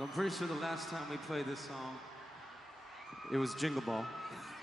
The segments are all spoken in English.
So I'm pretty sure the last time we played this song, it was Jingle Ball.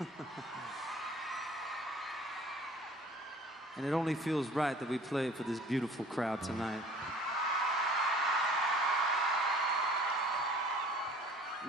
and it only feels right that we play it for this beautiful crowd tonight.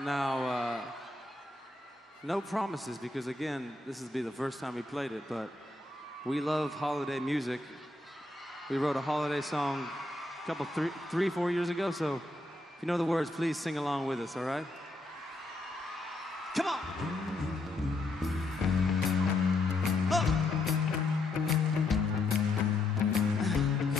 Now, uh, no promises because again, this will be the first time we played it, but we love holiday music. We wrote a holiday song a couple, three, three, four years ago, so if you know the words, please sing along with us, all right? Come on!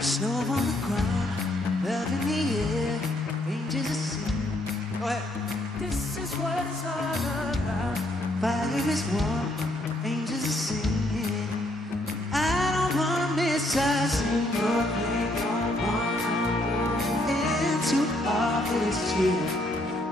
Snow on the ground, love in the air, angels are singing. Go ahead. This is what it's all about. Fire is warm, angels are singing. All this.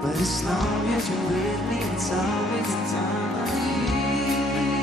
But as long as you're with me, it's always the time of the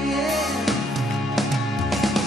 year.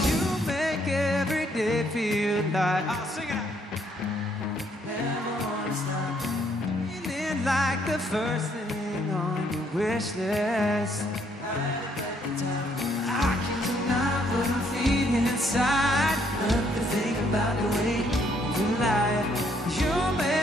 You make every day feel like I'll sing it. Never wanna stop. Feeling like the first thing on your wish list. I can't deny what I'm feeling inside. Love to think about the way you lie. You make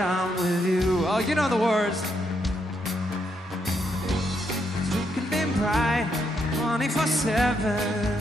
that I'm with you. Oh, you know the words. Twinkling bright, 24 7.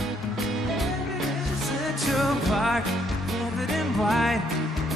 Central Park, covered in white.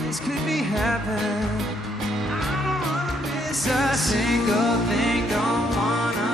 This could be heaven. I don't wanna miss a single thing. Don't wanna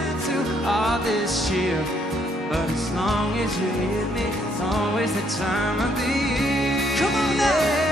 end to all this year. But as long as you're me, it's always the time of the year. Come on now.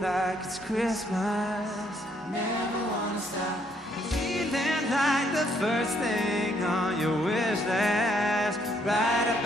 Like it's Christmas. Never wanna stop. Feeling like the first thing on your wish list. Right up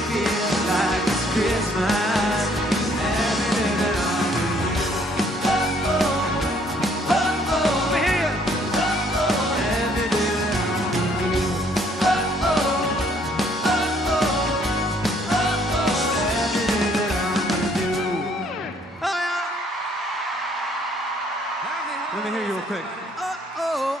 Let me hear you real quick. Uh-oh.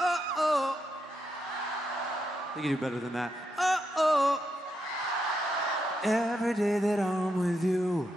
Uh-oh. I think you do better than that. Uh-oh. Every day that I'm with you.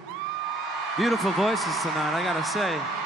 Beautiful voices tonight, I gotta say.